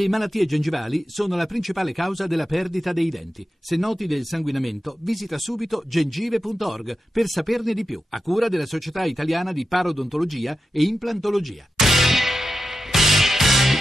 Le malattie gengivali sono la principale causa della perdita dei denti. Se noti del sanguinamento, visita subito gengive.org per saperne di più, a cura della Società Italiana di Parodontologia e Implantologia.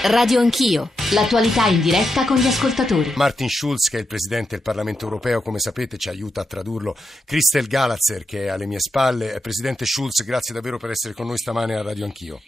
Radio Anch'io, l'attualità in diretta con gli ascoltatori. Martin Schulz, che è il Presidente del Parlamento europeo, come sapete ci aiuta a tradurlo. Christel Galazzer, che è alle mie spalle. Presidente Schulz, grazie davvero per essere con noi stamane a Radio Anch'io.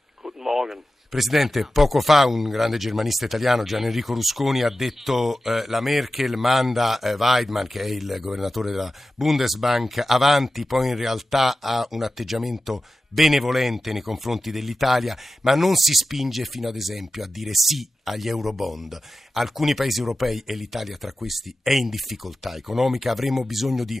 Guten Morgen. Presidente, poco fa un grande germanista italiano, Gian Enrico Rusconi, ha detto eh, la Merkel manda eh, Weidmann, che è il governatore della Bundesbank, avanti, poi in realtà ha un atteggiamento benevolente nei confronti dell'Italia, ma non si spinge fino ad esempio a dire sì agli eurobond. Alcuni paesi europei, e l'Italia tra questi, è in difficoltà economica, avremo bisogno di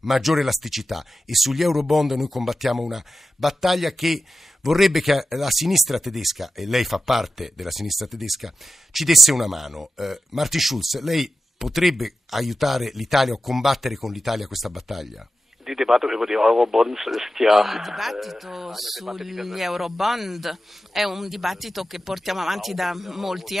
maggiore elasticità e sugli eurobond noi combattiamo una battaglia che vorrebbe che la sinistra tedesca, e lei fa parte della sinistra tedesca, ci desse una mano. Eh, Martin Schulz, lei potrebbe aiutare l'Italia o combattere con l'Italia questa battaglia? Die Debatte über die Eurobonds ist ja Il dibattito sugli Eurobond è un dibattito che portiamo avanti da molti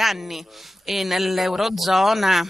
anni e nell'Eurozona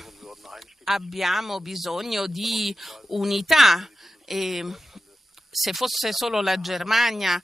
abbiamo bisogno di unità e se fosse solo la Germania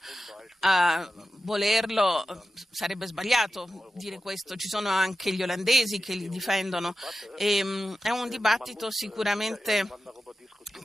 a volerlo sarebbe sbagliato dire questo, ci sono anche gli olandesi che li difendono e, mm, è un dibattito sicuramente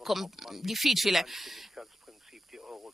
com- difficile.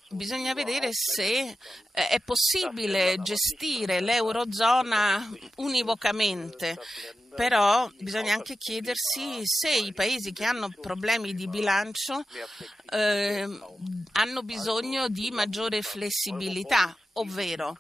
Bisogna vedere se eh, è possibile gestire l'Eurozona univocamente, però bisogna anche chiedersi se i paesi che hanno problemi di bilancio eh, hanno bisogno di maggiore flessibilità, ovvero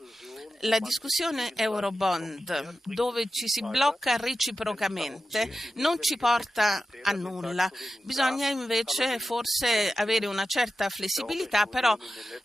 la discussione Eurobond, dove ci si blocca reciprocamente, non ci porta a nulla. Bisogna invece forse avere una certa flessibilità, però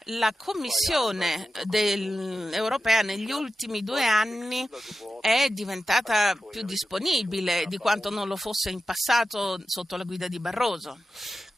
la Commissione del, europea negli ultimi due anni è diventata più disponibile di quanto non lo fosse in passato sotto la guida di Barroso.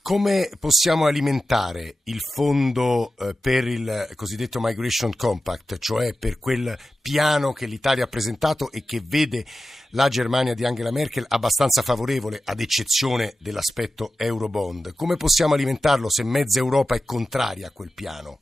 Come possiamo alimentare il fondo eh, per il cosiddetto Migration Compact, cioè per quel piano che l'Italia ha presentato e che vede la Germania di Angela Merkel abbastanza favorevole, ad eccezione dell'aspetto Eurobond? Come possiamo alimentarlo se mezza Europa è contraria a quel piano?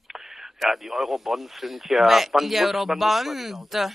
Ja, die Eurobonds sind ja. Beh, man gli Eurobond.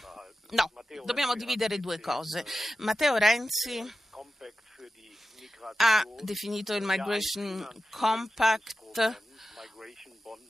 No, dobbiamo dividere due cose. Matteo Renzi Compact für die Migration, ha definito il Migration Compact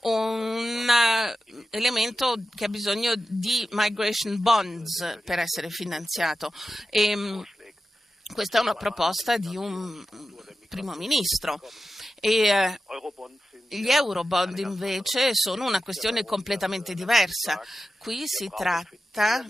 un eh, elemento che ha bisogno di migration bonds per essere finanziato. E, mh, questa è una proposta di un primo ministro. E, eh, gli eurobond invece sono una questione completamente diversa. Qui si tratta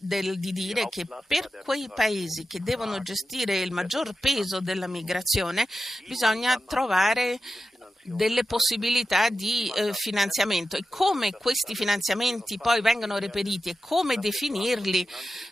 del- di dire che per quei paesi che devono gestire il maggior peso della migrazione bisogna trovare delle possibilità di eh, finanziamento e come questi finanziamenti poi vengono reperiti e come definirli,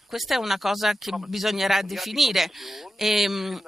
questa è una cosa che bisognerà definire. Ehm,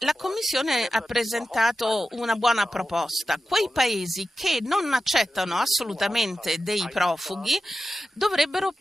la Commissione ha presentato una buona proposta. Quei paesi che non accettano assolutamente dei profughi dovrebbero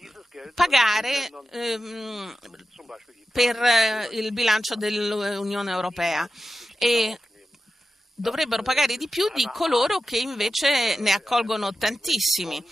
pagare ehm, per eh, il bilancio dell'Unione Europea e dovrebbero pagare di più di coloro che invece ne accolgono tantissimi.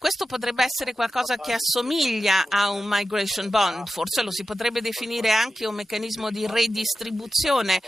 Questo potrebbe essere qualcosa che assomiglia a un migration bond, forse lo si potrebbe definire anche un meccanismo di redistribuzione,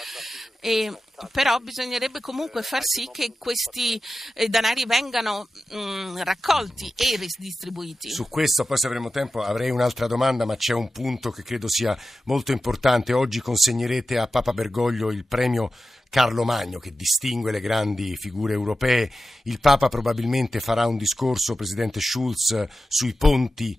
e, però bisognerebbe comunque far sì che questi eh, danari vengano mm, raccolti e ridistribuiti. Su questo, poi se avremo tempo, avrei un'altra domanda, ma c'è un punto che credo sia molto importante. Oggi consegnerete a Papa Bergoglio il premio Carlo Magno, che distingue le grandi figure europee. Il Papa probabilmente farà un discorso, Presidente Schulz, sui ponti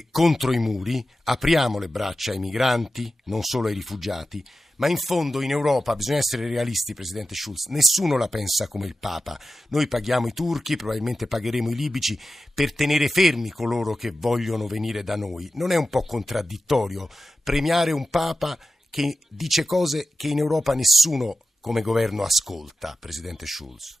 contro i muri. Apriamo le braccia ai migranti, non solo ai rifugiati. Ma in fondo in Europa bisogna essere realisti, Presidente Schulz, nessuno la pensa come il Papa. Noi paghiamo i turchi, probabilmente pagheremo i libici per tenere fermi coloro che vogliono venire da noi. Non è un po' contraddittorio premiare un Papa che dice cose che in Europa nessuno come governo ascolta, Presidente Schulz?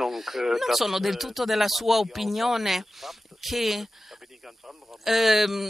Non sono del tutto della sua opinione che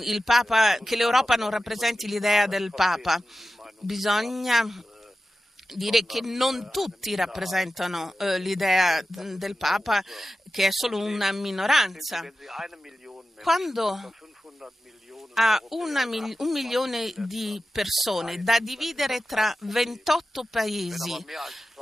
il Papa, che l'Europa non rappresenti l'idea del Papa. Bisogna dire che non tutti rappresentano eh, l'idea del Papa, che è solo una minoranza. Quando ha mil- un milione di persone da dividere tra 28 paesi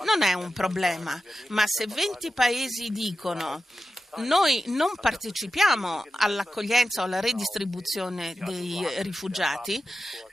non è un problema, ma se 20 paesi dicono noi non partecipiamo all'accoglienza o alla redistribuzione dei rifugiati,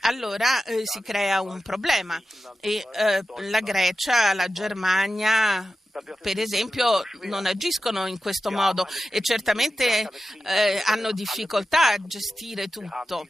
allora eh, si crea un problema e eh, la Grecia, la Germania, per esempio, non agiscono in questo modo e certamente eh, hanno difficoltà a gestire tutto.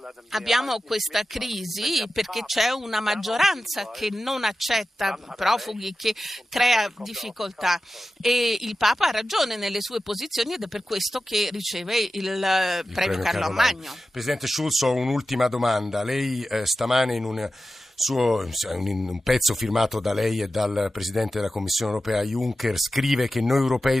Abbiamo questa crisi perché c'è una maggioranza che non accetta profughi, che crea difficoltà e il Papa ha ragione nelle sue posizioni ed è per questo che riceve il, il premio, premio Carlo Magno. Presidente Schulz, ho un'ultima domanda. Lei eh, stamane in un suo, un pezzo firmato da lei e dal Presidente della Commissione europea Juncker scrive che noi europei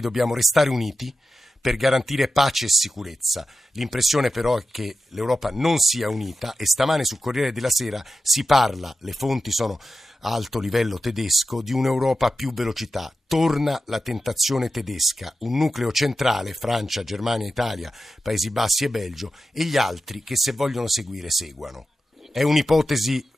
dobbiamo restare uniti per garantire pace e sicurezza. L'impressione però è che l'Europa non sia unita e stamane sul Corriere della Sera si parla, le fonti sono a alto livello tedesco, di un'Europa a più velocità. Torna la tentazione tedesca, un nucleo centrale, Francia, Germania, Italia, Paesi Bassi e Belgio, e gli altri che se vogliono seguire seguano. È un'ipotesi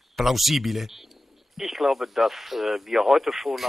plausibile?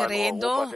Credo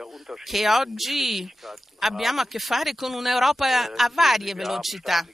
che oggi abbiamo a che fare con un'Europa a varie velocità.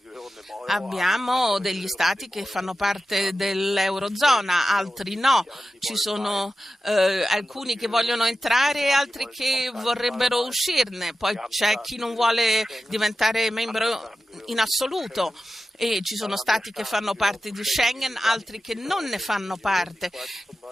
Abbiamo degli stati che fanno parte dell'Eurozona, altri no. Ci sono eh, alcuni che vogliono entrare e altri che vorrebbero uscirne. Poi c'è chi non vuole diventare membro in assoluto e ci sono stati che fanno parte di Schengen, altri che non ne fanno parte.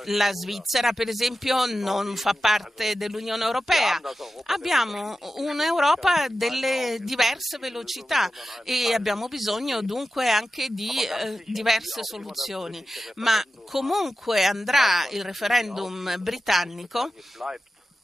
La Svizzera, per esempio, non fa parte dell'Unione Europea. Abbiamo un'Europa delle diverse velocità e abbiamo bisogno dunque anche di eh, diverse soluzioni. Ma comunque andrà il referendum britannico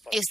e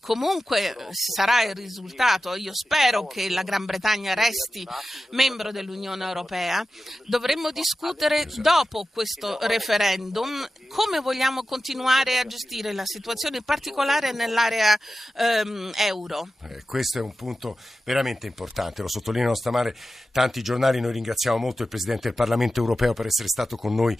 comunque sarà il risultato, io spero che la Gran Bretagna resti membro dell'Unione Europea, dovremmo discutere dopo questo referendum come vogliamo continuare a gestire la situazione, in particolare nell'area ehm, euro. Eh, questo è un punto veramente importante, lo sottolineano stamane tanti giornali, noi ringraziamo molto il Presidente del Parlamento europeo per essere stato con noi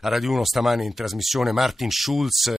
a Radio 1 stamane in trasmissione, Martin Schulz.